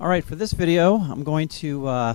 All right, for this video, I'm going to uh,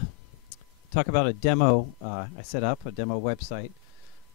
talk about a demo uh, I set up, a demo website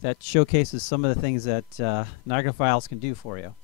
that showcases some of the things that uh, Niagara Files can do for you.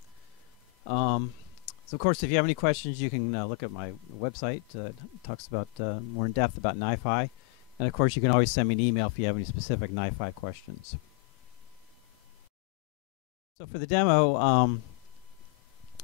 Um, so, of course, if you have any questions, you can uh, look at my website. Uh, it talks about uh, more in depth about NiFi. And, of course, you can always send me an email if you have any specific NiFi questions. So for the demo, um,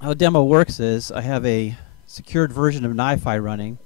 how a demo works is I have a secured version of NiFi running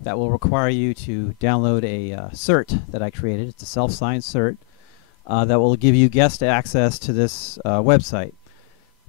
that will require you to download a uh, cert that I created. It's a self-signed cert uh, that will give you guest access to this uh, website.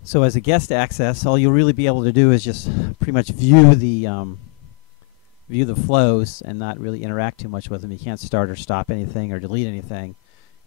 So as a guest access, all you'll really be able to do is just pretty much view the um, view the flows and not really interact too much with them. You can't start or stop anything or delete anything.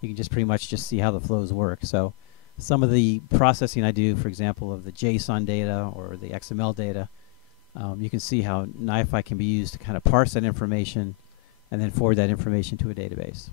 You can just pretty much just see how the flows work. So some of the processing I do, for example, of the JSON data or the XML data, um, you can see how NiFi can be used to kind of parse that information and then forward that information to a database.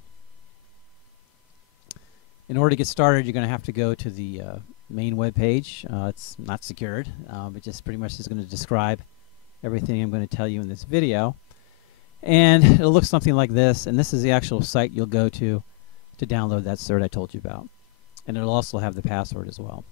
In order to get started, you're going to have to go to the uh, main web page. Uh, it's not secured. Um, it just pretty much is going to describe everything I'm going to tell you in this video. And it'll look something like this. And this is the actual site you'll go to to download that cert I told you about. And it'll also have the password as well.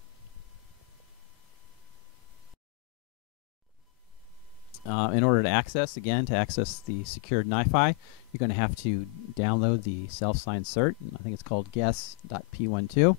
Uh, in order to access, again, to access the secured NiFi, you're going to have to download the self-signed cert. I think it's called guest.p12.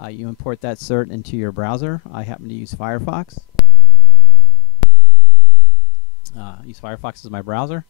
Uh, you import that cert into your browser. I happen to use Firefox. Uh, use Firefox as my browser.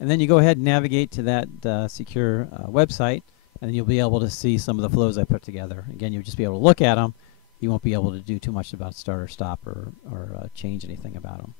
And then you go ahead and navigate to that uh, secure uh, website, and you'll be able to see some of the flows I put together. Again, you'll just be able to look at them. You won't be able to do too much about start or stop or, or change anything about them.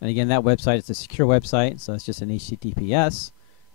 And again, that website is a secure website, so it's just an HTTPS,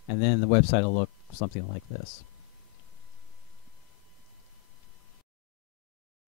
and then the website will look something like this.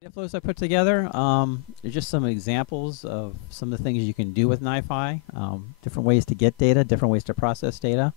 The flows I put together, um, are just some examples of some of the things you can do with NiFi, um, different ways to get data, different ways to process data.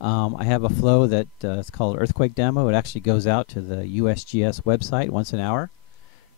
Um, I have a flow that uh, is called Earthquake Demo. It actually goes out to the USGS website once an hour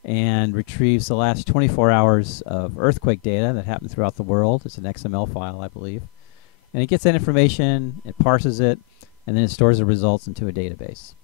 and retrieves the last 24 hours of earthquake data that happened throughout the world. It's an XML file, I believe. And it gets that information, it parses it, and then it stores the results into a database.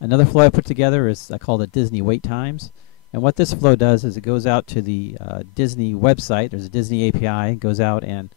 Another flow I put together is I call it Disney Wait Times. And what this flow does is it goes out to the uh, Disney website. There's a Disney API. goes out and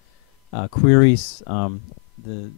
uh, queries um, the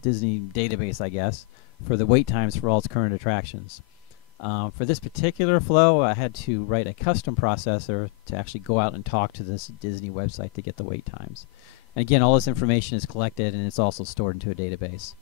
Disney database, I guess, for the wait times for all its current attractions. Um, for this particular flow, I had to write a custom processor to actually go out and talk to this Disney website to get the wait times. And again, all this information is collected and it's also stored into a database.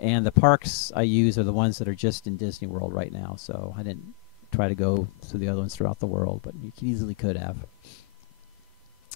And the parks I use are the ones that are just in Disney World right now, so I didn't try to go to the other ones throughout the world, but you easily could have.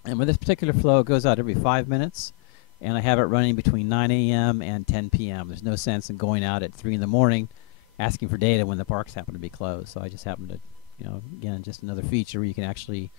And with this particular flow, it goes out every five minutes, and I have it running between 9 a.m. and 10 p.m. There's no sense in going out at 3 in the morning asking for data when the parks happen to be closed. So I just happen to, you know, again, just another feature where you can actually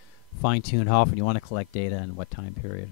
fine tune how often you want to collect data and what time period.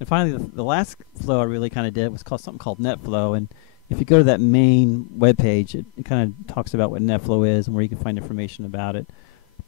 And finally, the, the last flow I really kind of did was called something called NetFlow. And if you go to that main web page, it, it kind of talks about what NetFlow is and where you can find information about it.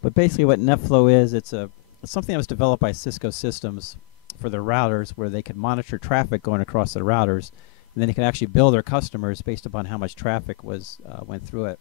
But basically, what NetFlow is, it's a it's something that was developed by Cisco Systems for their routers, where they could monitor traffic going across their routers and then they could actually bill their customers based upon how much traffic was uh, went through it.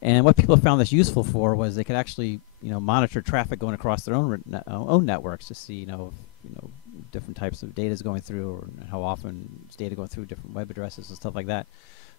And what people found this useful for was they could actually, you know, monitor traffic going across their own uh, own networks to see, you know, you know, different types of data is going through, or how often data going through different web addresses and stuff like that.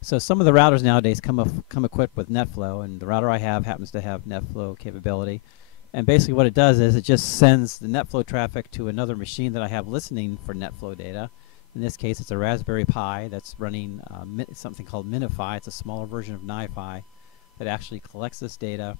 So some of the routers nowadays come come equipped with NetFlow, and the router I have happens to have NetFlow capability. And basically, what it does is it just sends the NetFlow traffic to another machine that I have listening for NetFlow data in this case, it's a Raspberry Pi that's running uh, something called MiniFi. It's a smaller version of NiFi that actually collects this data,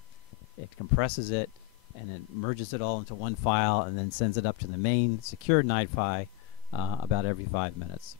it compresses it, and it merges it all into one file and then sends it up to the main secured NiFi uh, about every five minutes.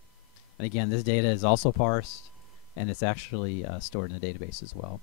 And again, this data is also parsed, and it's actually uh, stored in the database as well.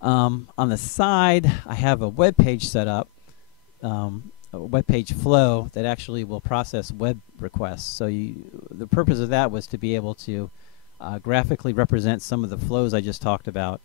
Um, on the side, I have a web page set up um, web page flow that actually will process web requests. So you, the purpose of that was to be able to uh, graphically represent some of the flows I just talked about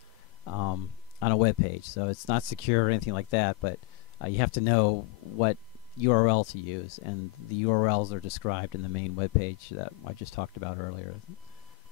um, on a web page. So it's not secure or anything like that, but uh, you have to know what URL to use, and the URLs are described in the main web page that I just talked about earlier.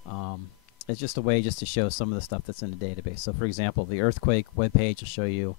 Um, it's just a way just to show some of the stuff that's in the database. So, for example, the earthquake web page will show you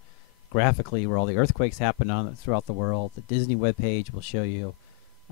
graphically where all the earthquakes happen on throughout the world. The Disney web page will show you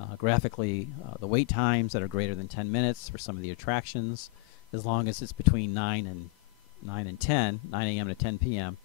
uh, graphically uh, the wait times that are greater than 10 minutes for some of the attractions, as long as it's between 9 and 9 and 10, 9 a.m. to 10 p.m.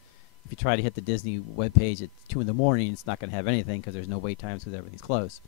If you try to hit the Disney web page at 2 in the morning, it's not going to have anything because there's no wait times because everything's closed.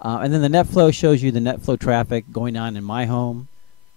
Uh, and then the NetFlow shows you the NetFlow traffic going on in my home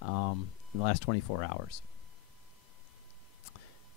um, in the last 24 hours.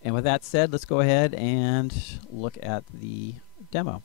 And with that said, let's go ahead and look at the demo.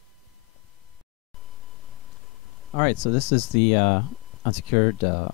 All right, so this is the uh, unsecured uh,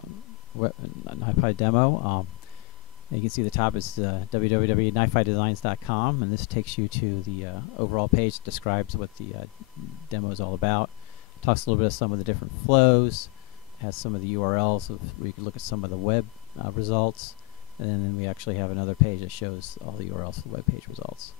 NiFi demo. Um, you can see the top is uh, www.nifidesigns.com, and this takes you to the uh, overall page that describes what the uh, demo is all about. Talks a little bit of some of the different flows, has some of the URLs of where you can look at some of the web uh, results, and then we actually have another page that shows all the URLs for the web page results.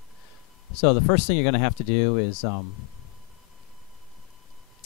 So the first thing you're going to have to do is um,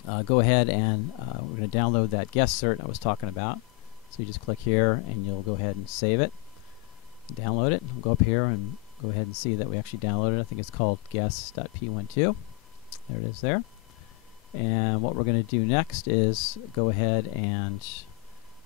uh, go ahead and uh, we're going to download that guest cert I was talking about. So you just click here and you'll go ahead and save it download it. We'll go up here and go ahead and see that we actually downloaded it. I think it's called guest.p12. There it is there. And what we're going to do next is go ahead and,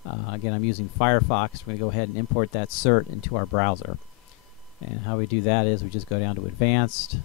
uh, again, I'm using Firefox. We're going to go ahead and import that cert into our browser. And how we do that is we just go down to Advanced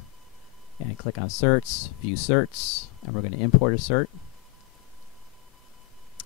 and click on Certs, View Certs, and we're going to import a cert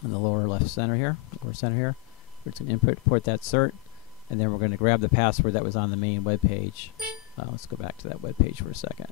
in the lower left center here, lower center here. We're just going to import that cert and then we're going to grab the password that was on the main web page. Uh, let's go back to that web page for a second.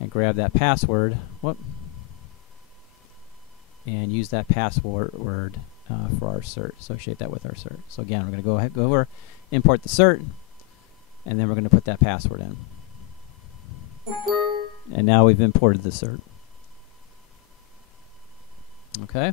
And grab that password. Whoop. And use that password word uh, for our cert. Associate that with our cert. So again, we're going to go ahead, go over, import the cert, and then we're going to put that password in. And now we've imported the cert. Okay.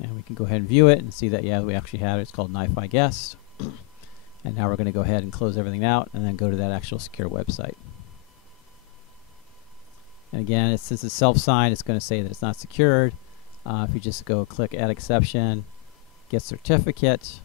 And we can go ahead and view it and see that, yeah, we actually have it. It's called NiFi Guest. and now we're going to go ahead and close everything out and then go to that actual secure website. And again, since it's self-signed, it's going to say that it's not secured. Uh, if you just go click Add Exception, Get Certificate,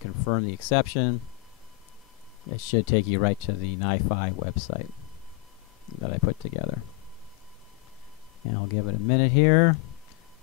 confirm the exception, it should take you right to the NiFi website that I put together. And I'll give it a minute here.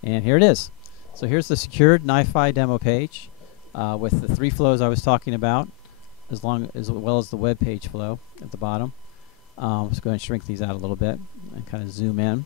And here it is. So here's the secured NiFi demo page uh, with the three flows I was talking about, as long as well as the web page flow at the bottom. Um, let's go ahead and shrink these out a little bit and kind of zoom in.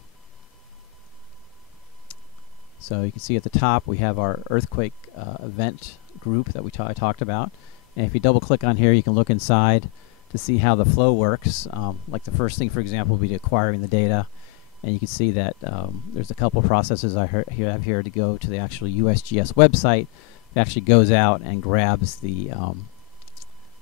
So you can see at the top we have our earthquake uh, event group that we I talked about. And if you double click on here, you can look inside to see how the flow works. Um, like the first thing, for example, would be acquiring the data and you can see that um, there's a couple processes I have here to go to the actual USGS website. It actually goes out and grabs the um,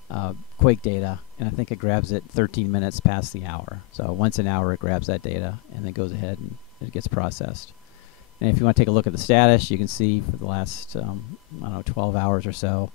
uh, quake data, and I think it grabs it 13 minutes past the hour. So once an hour, it grabs that data, and then goes ahead and it gets processed. And if you want to take a look at the status, you can see for the last, um, I don't know, 12 hours or so,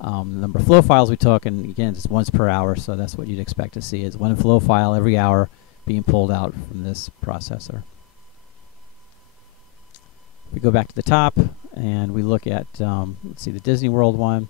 um, the number of flow files we took, and again, it's once per hour, so that's what you'd expect to see is one flow file every hour being pulled out from this processor. We go back to the top and we look at, um, let's see, the Disney World one.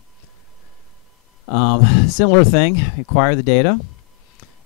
Um, similar thing, acquire the data.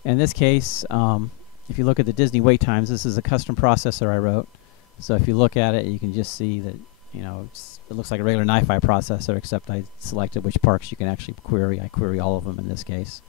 In this case, um, if you look at the Disney wait times, this is a custom processor I wrote. So if you look at it, you can just see that, you know, it looks like a regular NiFi processor, except I selected which parks you can actually query. I query all of them in this case.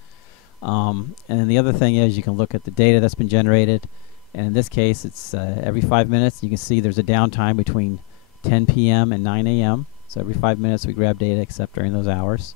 Um, and then the other thing is you can look at the data that's been generated. And in this case, it's uh, every five minutes. You can see there's a downtime between 10 p.m. and 9 a.m. So every five minutes we grab data except during those hours.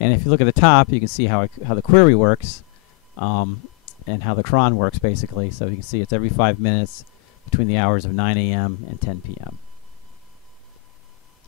And if you look at the top, you can see how, how the query works um, and how the cron works basically. So you can see it's every five minutes between the hours of 9 a.m. and 10 p.m.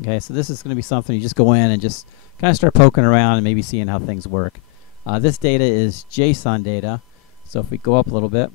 Okay, so this is going to be something you just go in and just kind of start poking around and maybe seeing how things work. Uh, this data is JSON data. So if we go up a little bit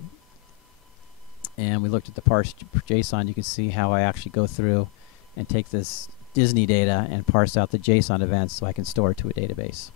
and we looked at the parse JSON, you can see how I actually go through and take this Disney data and parse out the JSON events so I can store it to a database.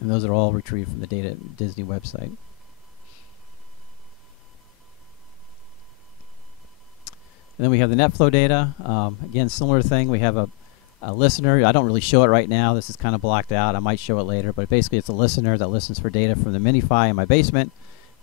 And those are all retrieved from the Data Disney website. And then we have the NetFlow data. Um, again, similar thing. We have a, a, listener. I don't really show it right now. This is kind of blocked out. I might show it later. But basically, it's a listener that listens for data from the MiniFi in my basement.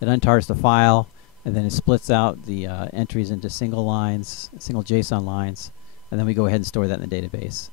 It untars the file, and then it splits out the uh, entries into single lines, single JSON lines, and then we go ahead and store that in the database.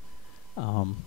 Um,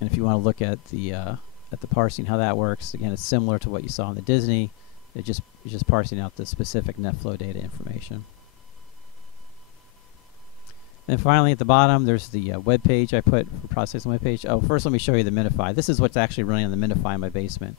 and if you want to look at the uh, at the parsing, how that works, again, it's similar to what you saw in the Disney. It just it's just parsing out the specific NetFlow data information. And finally, at the bottom, there's the uh, web page I put for processing web page. Oh, first let me show you the MiniFi. This is what's actually running on the MiniFi in my basement.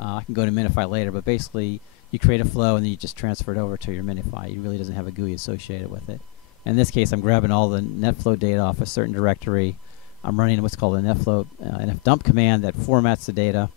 Uh, I can go to MiniFi later, but basically, you create a flow and then you just transfer it over to your MiniFi. It really doesn't have a GUI associated with it. In this case, I'm grabbing all the NetFlow data off a certain directory. I'm running what's called a NetFlow uh, NFDump command that formats the data,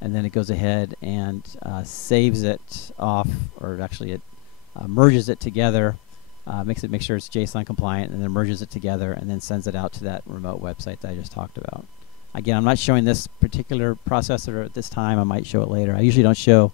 and then it goes ahead and uh, saves it off, or actually it uh, merges it together uh, makes it make sure it's JSON compliant, and then merges it together, and then sends it out to that remote website that I just talked about. Again, I'm not showing this particular processor at this time. I might show it later. I usually don't show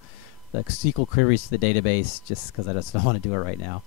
the SQL queries to the database just because I just don't want to do it right now.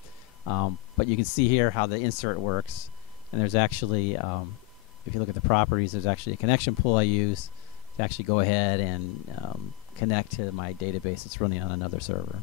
Um, but you can see here how the insert works, and there's actually, um, if you look at the properties, there's actually a connection pool I use to actually go ahead and um, connect to my database that's running on another server.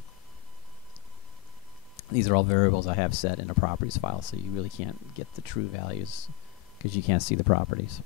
These are all variables I have set in a properties file, so you really can't get the true values because you can't see the properties.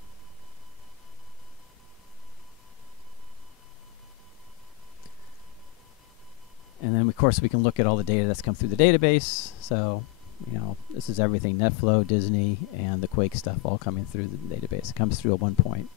And of course, we can look at all the data that's come through the database. So, you know, this is everything NetFlow, Disney, and the Quake stuff all coming through the database. It comes through at one point.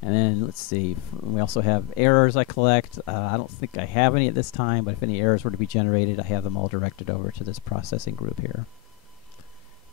And then let's see, we also have errors I collect. Uh, I don't think I have any at this time, but if any errors were to be generated, I have them all directed over to this processing group here.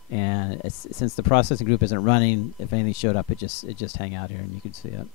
And since the processing group isn't running, if anything showed up, it just it just hang out here and you can see it.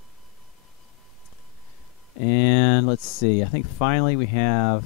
And let's see, I think finally we have,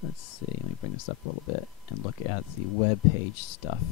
let's see, let me bring this up a little bit and look at the web page stuff.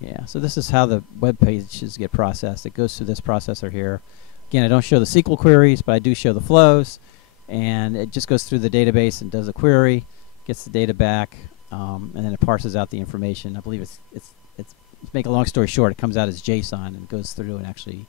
Yeah, so this is how the web pages get processed. It goes through this processor here. Again, I don't show the SQL queries, but I do show the flows. And it just goes through the database and does a query, gets the data back, um, and then it parses out the information. I believe it's, it's, it's, make a long story short, it comes out as JSON and goes through and actually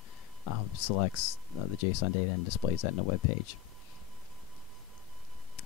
um, selects uh, the JSON data and displays that in a web page.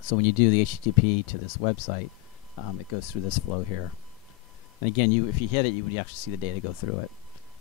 So when you do the HTTP to this website, um, it goes through this flow here. And again, you if you hit it, you would actually see the data go through it.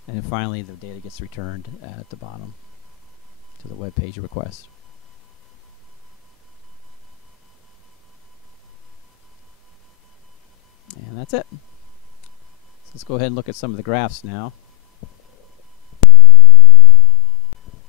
And then finally, the data gets returned at the bottom to the web page request. And that's it. So let's go ahead and look at some of the graphs now.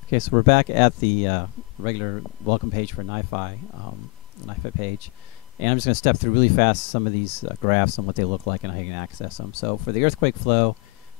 Okay, so we're back at the uh, regular welcome page for NiFi, um, NiFi page. And I'm just going to step through really fast some of these uh, graphs and what they look like and how you can access them. So for the earthquake flow,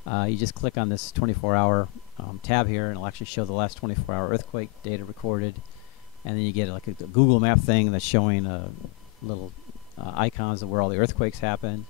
uh, you just click on this 24-hour um, tab here, and it'll actually show the last 24-hour earthquake data recorded. And then you get like a, a Google map thing that's showing uh, little uh, icons of where all the earthquakes happen.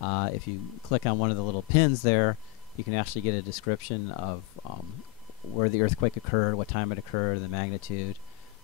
Uh, if you click on one of the little pins there, you can actually get a description of um, where the earthquake occurred, what time it occurred, the magnitude.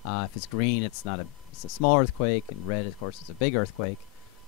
Uh, if it's green, it's not a it's a small earthquake, and red, of course, is a big earthquake.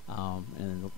Um, and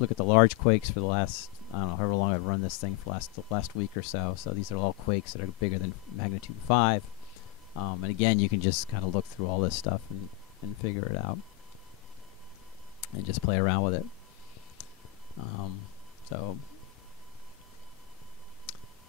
look at the large quakes for the last I don't know however long I've run this thing for last the last week or so. So these are all quakes that are bigger than magnitude five. Um, and again, you can just kind of look through all this stuff and, and figure it out, and just play around with it. Um, so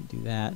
do that.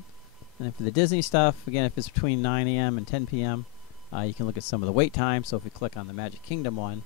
And for the Disney stuff, again, if it's between 9 a.m. and 10 p.m., uh, you can look at some of the wait times. So if we click on the Magic Kingdom one,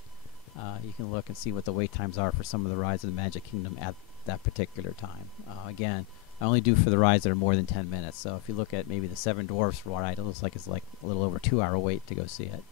uh, you can look and see what the wait times are for some of the rides in the Magic Kingdom at that particular time. Uh, again, I only do for the rides that are more than 10 minutes. So if you look at maybe the Seven Dwarfs ride, it looks like it's like a little over two hour wait to go see it.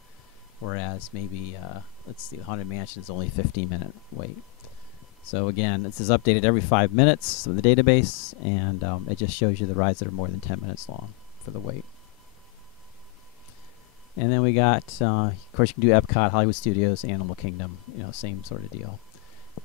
Whereas maybe, uh, let's see, the Haunted Mansion is only 15 minute wait. So again, this is updated every five minutes in the database, and um, it just shows you the rides that are more than 10 minutes long for the wait. And then we got, uh, of course, you can do Epcot, Hollywood Studios, Animal Kingdom, you know, same sort of deal.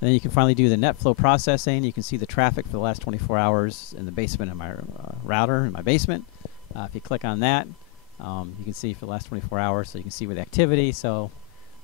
And then you can finally do the NetFlow processing. You can see the traffic for the last 24 hours in the basement of my uh, router in my basement. Uh, if you click on that, um, you can see for the last 24 hours, so you can see with activity. So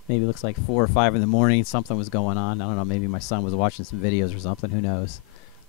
maybe it looks like four or five in the morning, something was going on. I don't know, maybe my son was watching some videos or something. Who knows?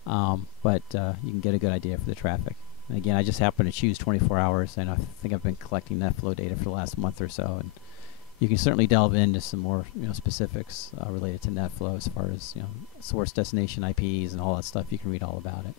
Um, but uh, you can get a good idea for the traffic. And again, I just happen to choose 24 hours, and I think I've been collecting net flow data for the last month or so. And you can certainly delve into some more you know specifics uh, related to NetFlow as far as you know source destination IPs and all that stuff. You can read all about it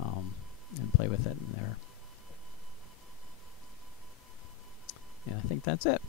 um, and play with it in there. And I think that's it.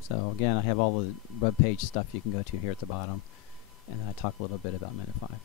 So again, I have all the web page stuff you can go to here at the bottom, and I talk a little bit about MiniFi.